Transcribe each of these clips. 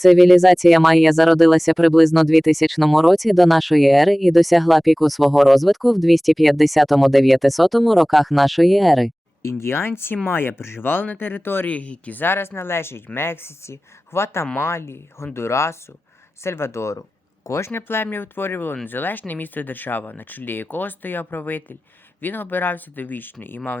Цивілізація Майя зародилася приблизно 2000 році до нашої ери і досягла піку свого розвитку в 250-900 роках нашої ери. Індіанці Майя проживали на територіях, які зараз належать Мексиці, Гватамалі, Гондурасу, Сальвадору. Кожне плем'я утворювало незалежне місто держава, на чолі якого стояв правитель. Він обирався довічно і мав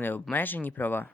необмежені права.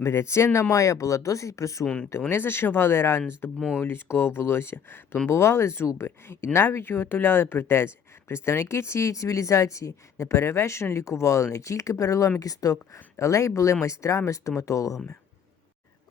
Медицина Майя була досить просунута. Вони зашивали рани з допомогою людського волосся, пломбували зуби і навіть виготовляли протези. Представники цієї цивілізації неперевершено лікували не тільки переломи кісток, але й були майстрами-стоматологами.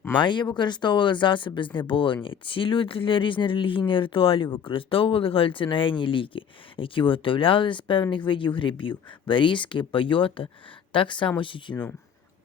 Майя використовували засоби знеболення. Ці люди для різних релігійних ритуалів використовували галюциногенні ліки, які виготовляли з певних видів грибів, берізки, пайота, так само сютіну.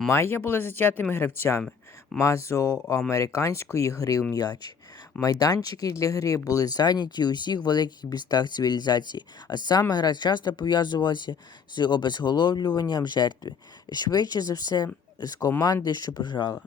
Майя були затятими гравцями мазоамериканської гри у м'яч. Майданчики для гри були зайняті у всіх великих містах цивілізації, а саме гра часто пов'язувалася з обезголовлюванням жертви, швидше за все, з команди, що програла.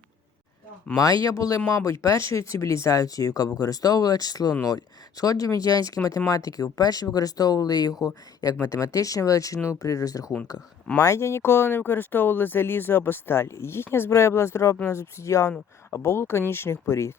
Майя були, мабуть, першою цивілізацією, яка використовувала число 0. Сходні медіанські математики вперше використовували його як математичну величину при розрахунках. Майя ніколи не використовували залізо або сталь. Їхня зброя була зроблена з обсидіану або вулканічних порід.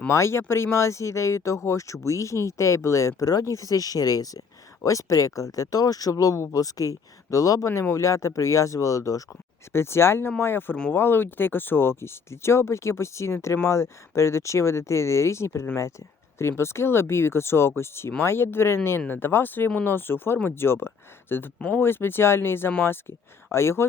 Майя переймалася ідеєю того, щоб у їхніх дітей були природні фізичні риси. Ось приклад, для того, щоб лоб був плоский, до лоба немовлята прив'язували дошку. Спеціально Майя формувала у дітей косоокість. Для цього батьки постійно тримали перед очима дитини різні предмети. Крім плоских лобів і косоокості, Майя дворянин надавав своєму носу форму дзьоба за допомогою спеціальної замазки, а його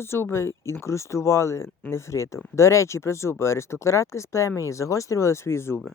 зуби інкрустували нефритом. До речі, про зуби аристократки з племені загострювали свої зуби.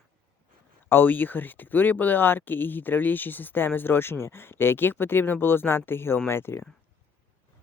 А у їх архітектурі були арки і гідравлічні системи зрощення, для яких потрібно було знати геометрію.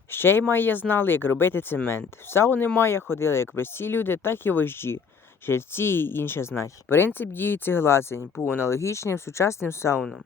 Ще й Майя знали, як робити цемент. В сауни Майя ходили як прості люди, так і вожді, жильці і інша знать. Принцип дії цих лазень був аналогічним сучасним саунам.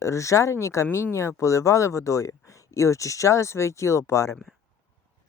Розжарені каміння поливали водою і очищали своє тіло парами.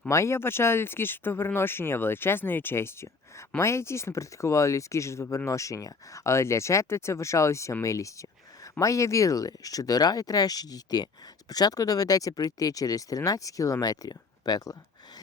Майя вважала людські жертвоприношення величезною честю. Майя дійсно практикувала людські жертвоприношення, але для жертви це вважалося милістю. Майя вірили, що до раю треба ще дійти. Спочатку доведеться пройти через 13 кілометрів пекла,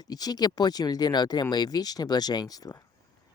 і тільки потім людина отримає вічне блаженство.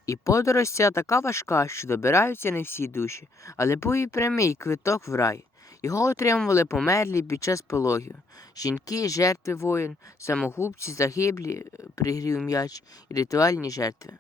І подорож ця така важка, що добираються не всі душі, але був і прямий квиток в рай. Його отримували померлі під час пологів. Жінки, жертви воїн, самогубці, загиблі е, при грі у м'яч і ритуальні жертви.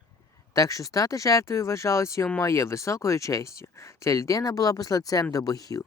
Так що стати жертвою вважалося у Майя високою честю. Ця людина була посланцем до богів.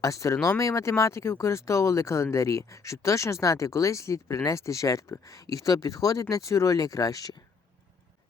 Астрономи і математики використовували календарі, щоб точно знати, коли слід принести жертву і хто підходить на цю роль найкраще.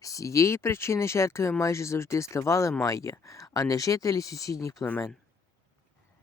З цієї причини жертвою майже завжди ставали майя, а не жителі сусідніх племен.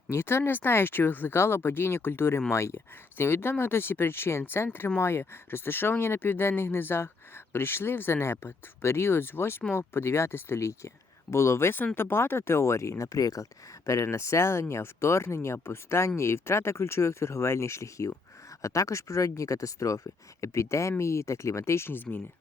Ніхто не знає, що викликало падіння культури майя. З невідомих досі причин центри майя, розташовані на південних низах, прийшли в занепад в період з 8 по 9 століття. Було висунуто багато теорій, наприклад, перенаселення, вторгнення, повстання і втрата ключових торговельних шляхів, а також природні катастрофи, епідемії та кліматичні зміни.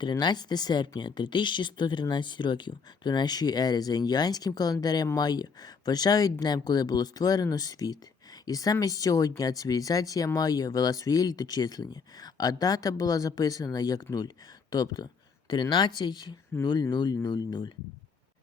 13 серпня 3113 років до нашої ери за індіанським календарем Майя вважають днем, коли було створено світ. І саме з цього дня цивілізація Майя вела своє літочислення, а дата була записана як нуль, тобто 13.0000,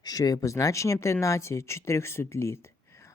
що є позначенням 13 400 літ,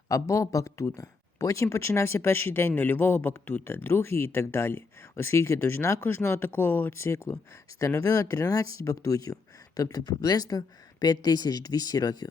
або бактута. Потім починався перший день нульового бактута, другий і так далі, оскільки довжина кожного такого циклу становила 13 бактутів, тобто приблизно 5200 років.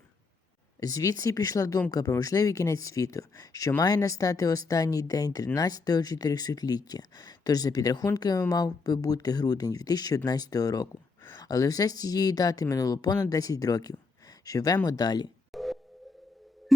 Звідси пішла думка про можливий кінець світу, що має настати останній день 13-го 400-ліття, тож за підрахунками мав би бути грудень 2011 року. Але все з цієї дати минуло понад 10 років. Живемо далі.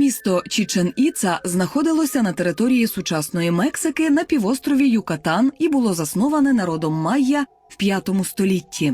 Місто Чічен-Іца знаходилося на території сучасної Мексики на півострові Юкатан і було засноване народом Майя в V столітті.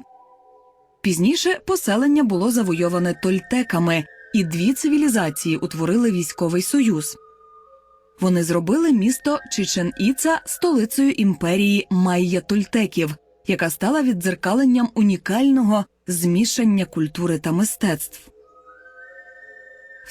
Пізніше поселення було завойоване тольтеками, і дві цивілізації утворили військовий союз. Вони зробили місто Чичен-Іца столицею імперії Майя-Тольтеків, яка стала віддзеркаленням унікального змішання культури та мистецтв.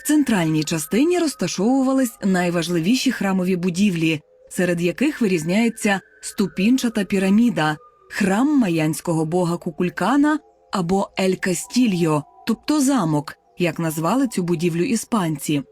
В центральній частині розташовувались найважливіші храмові будівлі, серед яких вирізняється ступінчата піраміда, храм майянського бога Кукулькана або Ель Кастільо, тобто замок, як назвали цю будівлю іспанці.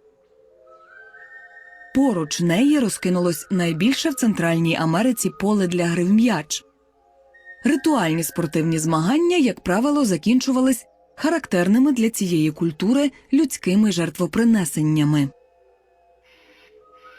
Поруч неї розкинулось найбільше в Центральній Америці поле для гри в м'яч. Ритуальні спортивні змагання, як правило, закінчувались характерними для цієї культури людськими жертвопринесеннями.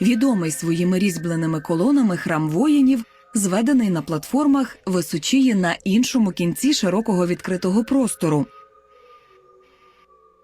Відомий своїми різьбленими колонами храм воїнів, зведений на платформах, височіє на іншому кінці широкого відкритого простору.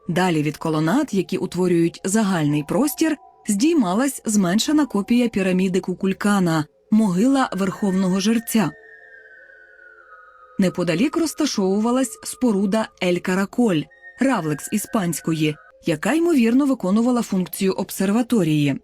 Далі від колонат, які утворюють загальний простір, здіймалась зменшена копія піраміди Кукулькана, могила верховного жерця. Неподалік розташовувалась споруда Ель Караколь, равлекс іспанської, яка ймовірно виконувала функцію обсерваторії.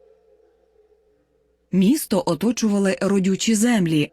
Місто оточували родючі землі.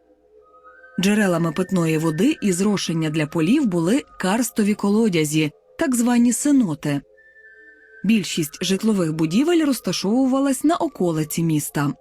Джерелами питної води і зрошення для полів були карстові колодязі, так звані сеноти. Більшість житлових будівель розташовувалась на околиці міста.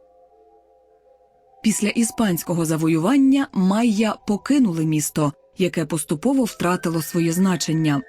Після іспанського завоювання майя покинули місто, яке поступово втратило своє значення.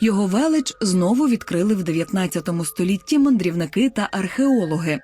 Його велич знову відкрили в 19 столітті мандрівники та археологи.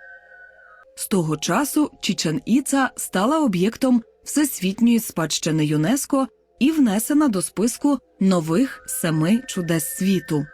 З того часу Чічен Іца стала об'єктом всесвітньої спадщини ЮНЕСКО і внесена до списку нових семи чудес світу.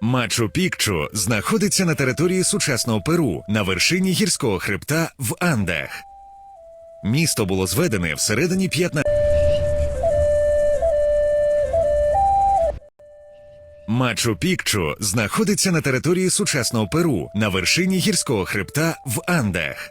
Мачу Пікчу знаходиться на території сучасного Перу на вершині гірського хребта в Андах. Місто було зведене всередині 15 Мачу Пікчу знаходиться на території сучасного Перу на вершині гірського хребта в Андах.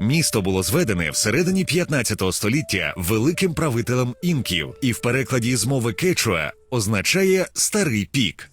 Місто було зведене всередині 15 століття великим правителем інків і в перекладі з мови кечуа означає старий пік.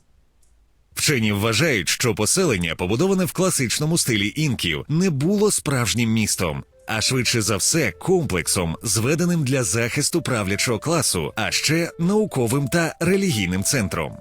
Вчені вважають, що поселення, побудоване в класичному стилі інків, не було справжнім містом, а швидше за все комплексом, зведеним для захисту правлячого класу, а ще науковим та релігійним центром.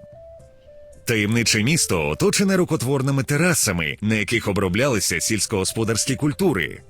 Таємниче місто оточене рукотворними терасами, на яких оброблялися сільськогосподарські культури.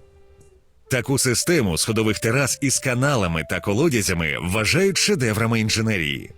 Таку систему сходових терас із каналами та колодязями вважають шедеврами інженерії.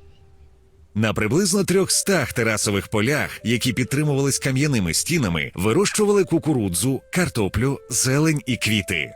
На приблизно 300 терасових полях, які підтримувались кам'яними стінами, вирощували кукурудзу, картоплю, зелень і квіти.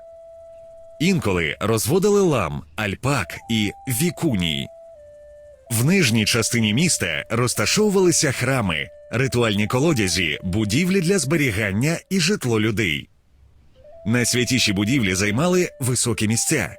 Інколи розводили лам, альпак і вікуній. В нижній частині міста розташовувалися храми, ритуальні колодязі, будівлі для зберігання і житло людей. Найсвятіші будівлі займали високі місця.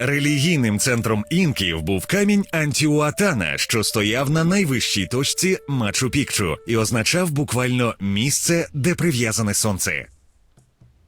Релігійним центром інків був камінь Антіуатана, що стояв на найвищій точці Мачу Пікчу і означав буквально місце, де прив'язане сонце.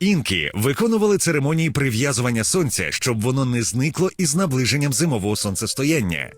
Інки виконували церемонії прив'язування сонця, щоб воно не зникло із наближенням зимового сонцестояння.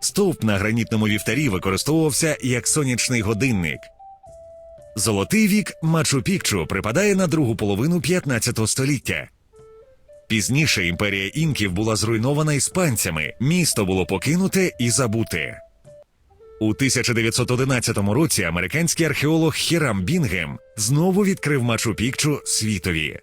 Стовп на гранітному вівтарі використовувався як сонячний годинник. Золотий вік Мачу Пікчу припадає на другу половину 15 століття. Пізніше імперія інків була зруйнована іспанцями, місто було покинуте і забуте. У 1911 році американський археолог Хірам Бінгем знову відкрив Мачу Пікчу світові.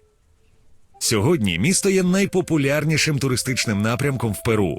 Сьогодні місто є найпопулярнішим туристичним напрямком в Перу.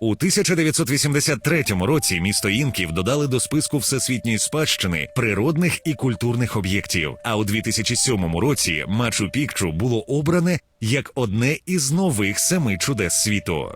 У 1983 році місто інків додали до списку всесвітньої спадщини природних і культурних об'єктів. А у 2007 році Мачу Пікчу було обране як одне із нових семи чудес світу.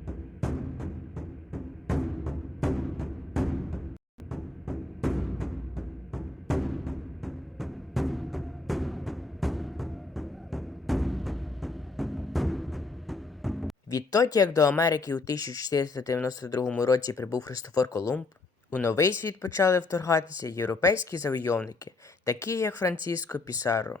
Відтоді, як до Америки у 1492 році прибув Христофор Колумб, у новий світ почали вторгатися європейські завойовники, такі як Франциско Пісаро.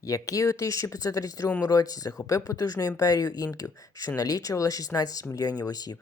який у 1532 році захопив потужну імперію інків, що налічувала 16 мільйонів осіб.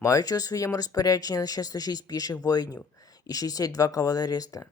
Маючи у своєму розпорядженні лише 106 піших воїнів і 62 кавалериста.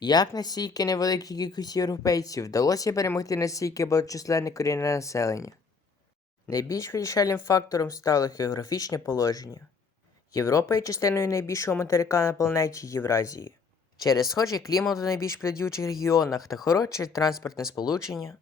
Як настільки невеликій кількості європейців вдалося перемогти настільки багаточисленне корінне населення? Найбільш вирішальним фактором стало географічне положення. Європа є частиною найбільшого материка на планеті Євразії. Через схожий клімат у найбільш плодючих регіонах та хороше транспортне сполучення,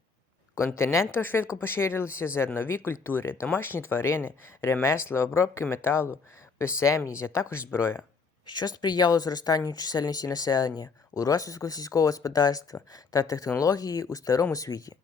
континентом швидко поширилися зернові культури, домашні тварини, ремесла, обробки металу, писемність, а також зброя, що сприяло зростанню чисельності населення у розвитку сільського господарства та технології у старому світі.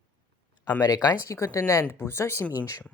Американський континент був зовсім іншим.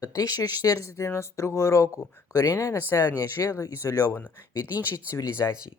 До 1492 року корінне населення жило ізольовано від інших цивілізацій.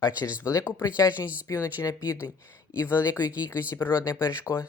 А через велику протяжність з півночі на південь і великої кількості природних перешкод,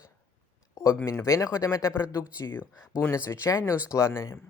обмін винаходами та продукцією був надзвичайно ускладненим.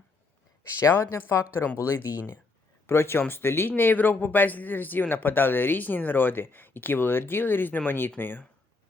Ще одним фактором були війни. Протягом століть на Європу безліч разів нападали різні народи, які володіли різноманітною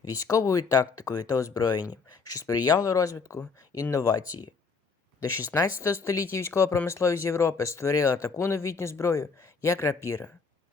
військовою тактикою та озброєнням, що сприяло розвитку інновації. До 16 століття військова промисловість Європи створила таку новітню зброю, як рапіра.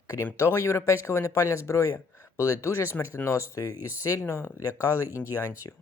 Крім того, європейська вогнепальна зброя були дуже смертоносною і сильно лякали індіанців.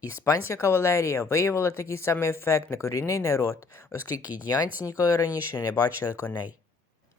Іспанська кавалерія виявила такий самий ефект на корінний народ, оскільки індіанці ніколи раніше не бачили коней.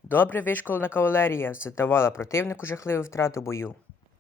Добре вишколена кавалерія завдавала противнику жахливу втрату бою.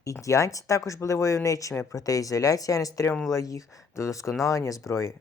Індіанці також були войовничими, проте ізоляція не стримувала їх до вдосконалення зброї.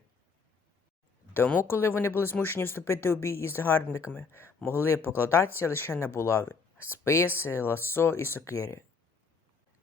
Тому, коли вони були змушені вступити у бій із загарбниками, могли покладатися лише на булави, списи, ласо і сокири.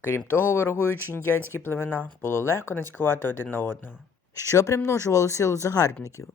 Крім того, ворогуючи індіанські племена, було легко нацькувати один на одного, що примножувало силу загарбників.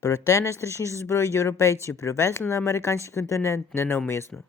Проте найстрашнішу зброю європейців привезли на американський континент ненавмисно.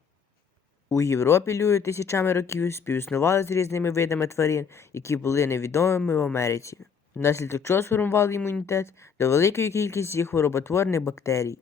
У Європі люди тисячами років співіснували з різними видами тварин, які були невідомими в Америці, внаслідок чого сформували імунітет до великої кількості хвороботворних бактерій.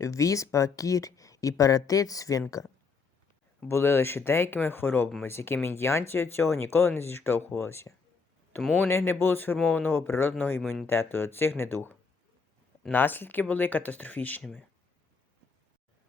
Віспа, кір і паратит свинка були лише деякими хворобами, з якими індіанці від цього ніколи не зіштовхувалися. Тому у них не було сформованого природного імунітету до цих недуг. Наслідки були катастрофічними.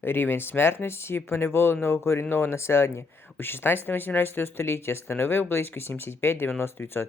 Рівень смертності поневоленого корінного населення у 16-18 столітті становив близько 75-90%.